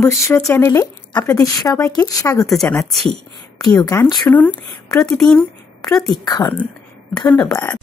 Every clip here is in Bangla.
বুসরা চ্যানেলে আপনাদের সবাইকে স্বাগত জানাচ্ছি। প্রিয় গান শুনুন প্রতিদিন প্রতিক্ষণ। ধন্যবাদ।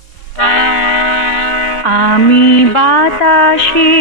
আমি বাতাসে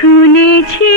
শুনেছি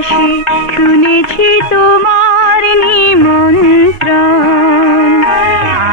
বাতাসে শুনেছি তোমার নিমন্ত্রণ।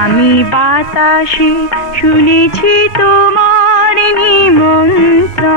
আমি বাতাসে শুনেছি তোমার নিমন্ত্রণ।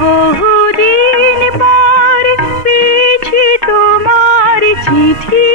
বহুদিন পর পেয়েছি তোমার চিঠি।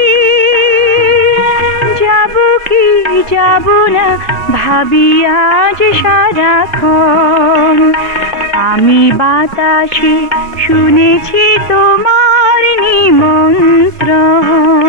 যাব কি যাব না, ভাবি আজ সারাক্ষণ। আমি বাতাসে শুনেছি তোমার খুশির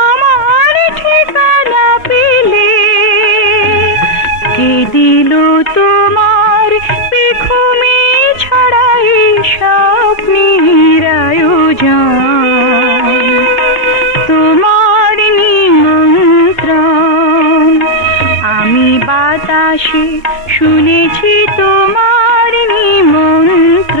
বাতাসে শুনেছি তোমার নিমন্ত্র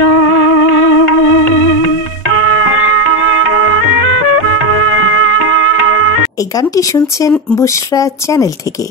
এই গানটি শুনছেন বুসরা চ্যানেল থেকে।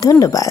ধন্যবাদ।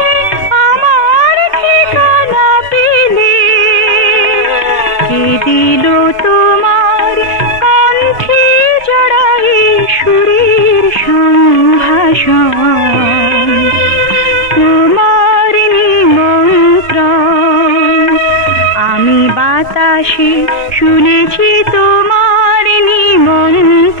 শুনেছি তোমার নিমন্ত্রণ।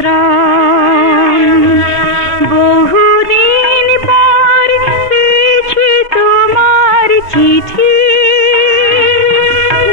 বহুদিন পর পেয়েছি তোমার চিঠি।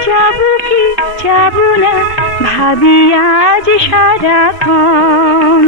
যাব কি যাব না ভাবি আজ সারাক্ষণ।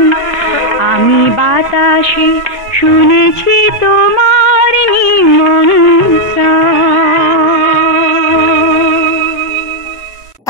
বাতাসে শুনেছি তোমার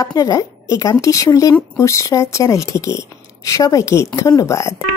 আপনারা এই গানটি শুনলেন বুসরা চ্যানেল থেকে। সবাইকে ধন্যবাদ।